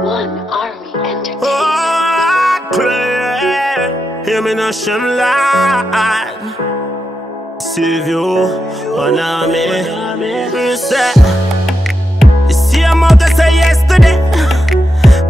One Army Entertainment. Oh, clear. Hear me now, shem light. Save you, one army. Me say, you see, I'm out to say yesterday.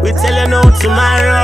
We tell you no tomorrow.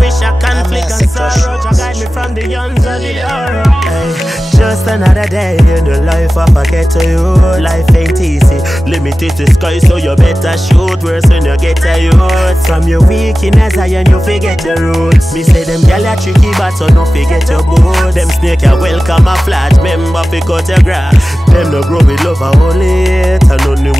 All them wish I conflict and sorrow. Jah guide me from the yawns of the horror. Hey, just another day in the life of a ghetto youth. Life ain't easy, limited to sky, so you better shoot worse when you get a youth. From your weakness, I and you forget the roots. Me say them gyal are tricky, but so no forget your boots. Them snake a welcome a flash, member fi cut your grass. Them no grow with love, I only hate. And only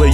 way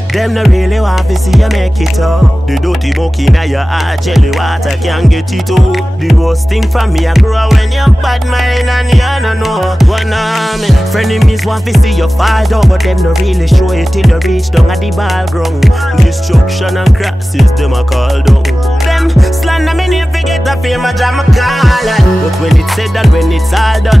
Them no really want to see you make it up. The dirty monkey in your heart, jelly water can't get it out. The worst thing for me, I grow when you're bad mind and you don't know. One army, frenemies want to see you fall down, but them no really show it till you reach down at the ball ground. Destruction and crosses, them a call down. Them slander me name forget the fame I jam a call But when it's said and when it's all done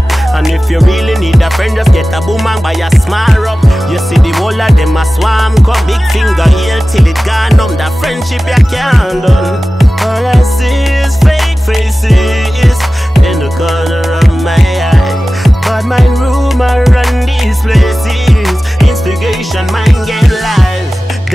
And if you really need a friend just get a boom and buy a small up You see the whole of them a swarm come Big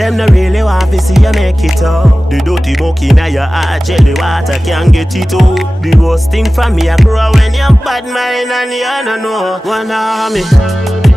them no really want to see you make it up. The dirty monkey in your heart, jelly water can't get it out. The worst thing for me, I grow when you're bad mind and you don't know. One army.